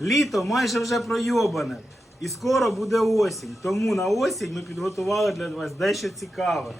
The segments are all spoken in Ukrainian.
Літо майже вже пройобане. І скоро буде осінь. Тому на осінь ми підготували для вас дещо цікаве.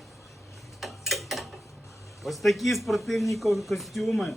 Ось такі спортивні костюми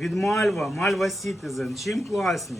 від Мальва, Мальва Citizen. Чим класні?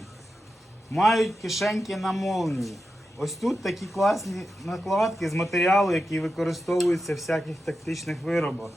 Мають кишеньки на молнії. Ось тут такі класні накладки з матеріалу, який використовується в всяких тактичних виробах.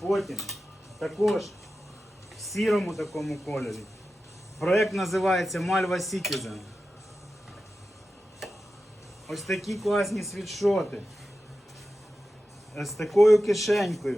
Потім також в сірому такому кольорі. Проект називається Malva Citizen. Ось такі класні світшоти. З такою кишенькою.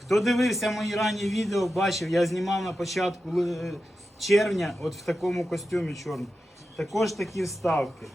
Хто дивився мої ранні відео, бачив, я знімав на початку червня от в такому костюмі чорному. Також такі вставки.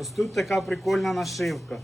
Ось тут така прикольна нашивка.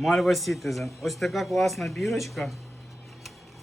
Malva Citizen. Ось така класна бірочка,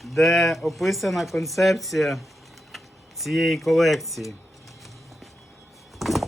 де описана концепція цієї колекції.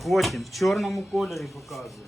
Потім в чорному кольорі показую.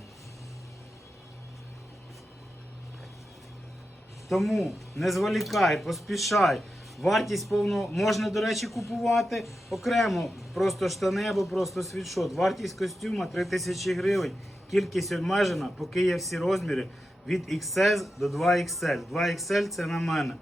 Тому не зволікай, поспішай. Вартість повно можна, до речі, купувати окремо, просто штани або просто світшот. Вартість костюма 3000 гривень. Кількість обмежена, поки є всі розміри від XS до 2XL. 2XL це на мене.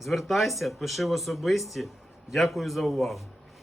Звертайся, пиши в особисті. Дякую за увагу.